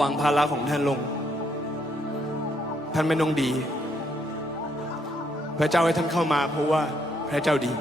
วางภาระของท่านลง ท่านไม่ต้องดี พระเจ้าให้ท่านเข้ามา เพราะว่าพระเจ้าดี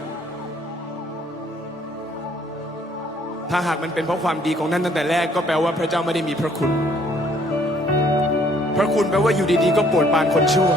ถ้าหากมันเป็นเพราะความดีของท่านตั้งแต่แรกก็แปลว่าพระเจ้าไม่ได้มีพระคุณ พระคุณแปลว่าอยู่ดีๆ ก็โปรดปานคนชั่ว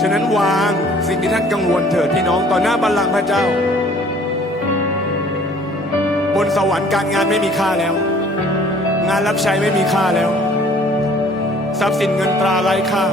ฉะนั้นวางสิ่งที่ท่านกังวลเถิดพี่น้องต่อหน้าบัลลังก์พระเจ้า บนสวรรค์การงานไม่มีค่าแล้ว งานรับใช้ไม่มีค่าแล้ว ทรัพย์สินเงินตราไร้ค่า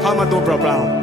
เข้ามาตัวเปล่าๆ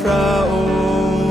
พระองค์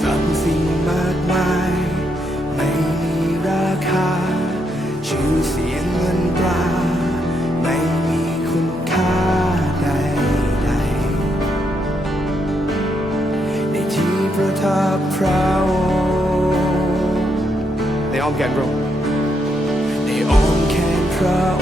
สรรพสิ่งมากมาย ไม่มีราคา ชื่อเสียงเงินตรา ไม่มีคุณค่าใดๆในที่ประทับพระองค์ในอ้อมแขนพระองค์ในอ้อมแขนพระองค์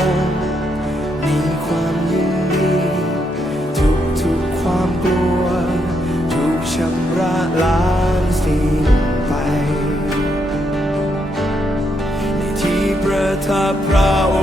สิ้นไป ในที่ประทับพระอ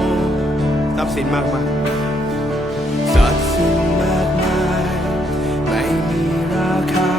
งค์ทรัพย์สินมากมายทรัพย์สินมากมายไม่มีราคา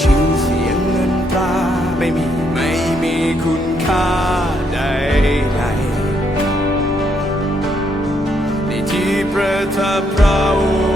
ชื่อเสียงเงินตราไม่มีไม่มีคุณค่าใดใดในที่ประทับพระองค์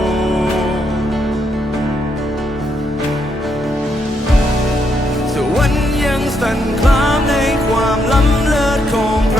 สั่นคลามในความล้ำเลิศของพระ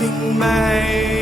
สร้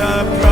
ป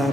ล้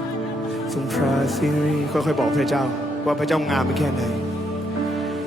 ำทรงพระสิริค่อยๆบอกพระเจ้า ว่าพระเจ้างามไปแค่ไหน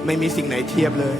ไม่มีสิ่งไหนเทียบเลย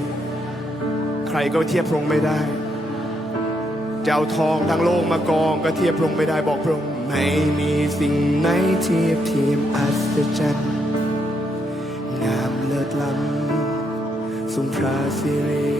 ใครก็เทียบพระองค์ไม่ได้จะเอาทองทั้งโลกมากองก็เทียบพระองค์ไม่ได้บอกพระองค์ไม่มีสิ่งไหนเทียบเทียมอัศจรรย์งามเลิศล้ำทรงพระสิริ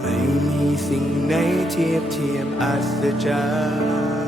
ไม่มีสิ่งไหนเทียบเทียมอัศจรรย์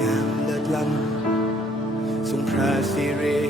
งามเลิศล้ำทรงพระสิริ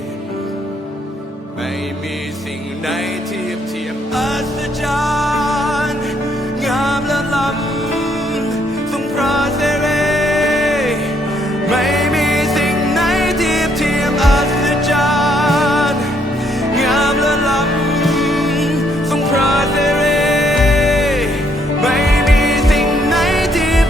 ไม่มีสิ่งไหนเทียบเทียมอัศจรรย์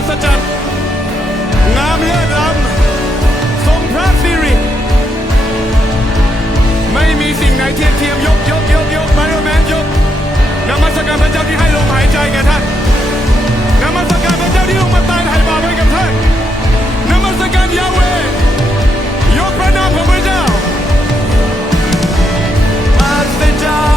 that's such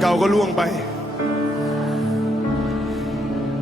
เก่าก็ล่วงไป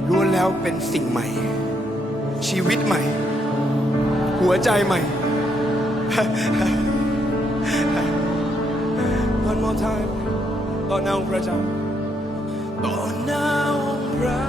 ล้วนแล้วเป็นสิ่งใหม่ ชีวิตใหม่ หัวใจใหม่ One more time ตอนน้าองพระเจ้าตอนน้าองพระ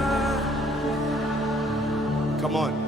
Come on